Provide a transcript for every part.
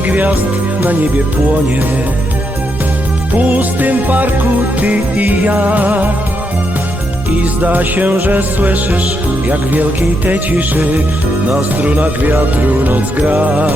Gwiazd na niebie płonie. W pustym parku ty i ja. I zda się, że słyszysz Jak wielkiej tej ciszy Na strunach wiatru noc gra.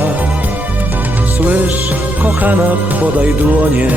Słysz, kochana, podaj dłonie.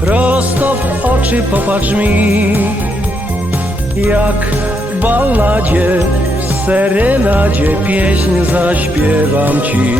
Prosto w oczy popatrz mi Jak w balladzie, serenadzie Pieśń zaśpiewam ci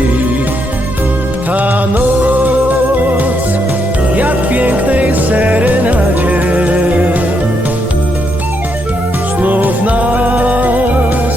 Ta noc, jak pięknej serenadzie. Znów nas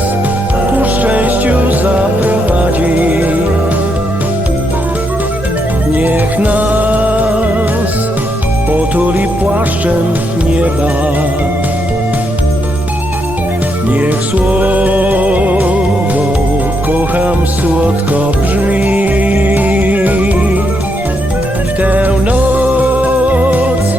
ku szczęściu zaprowadzi. Niech nas otuli płaszczem nieba. Niech słowo kocham słodko brzmi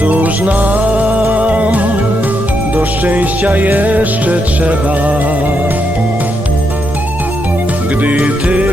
Cóż nam do szczęścia jeszcze trzeba. Gdy ty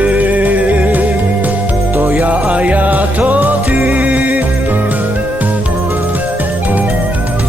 to ja, a ja to ty.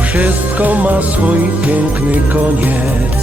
Wszystko ma swój piękny koniec.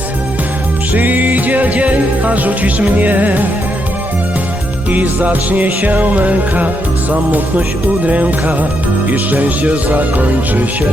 Przyjdzie dzień, a rzucisz mnie i zacznie się męka, samotność udręka i szczęście zakończy się.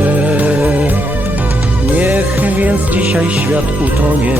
Niech więc dzisiaj świat utonie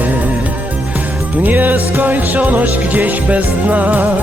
w nieskończoność gdzieś bez dna.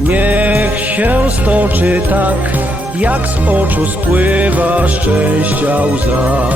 Niech się stoczy tak, jak z oczu spływa szczęścia łza.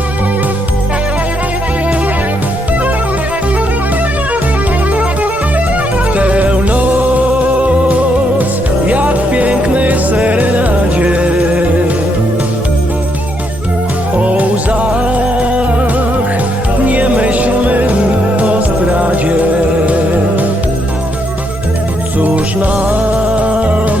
Cóż nam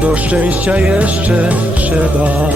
do szczęścia jeszcze trzeba,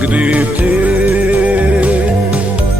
gdy ty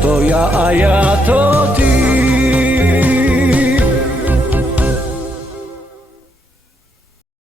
to ja, a ja to ty.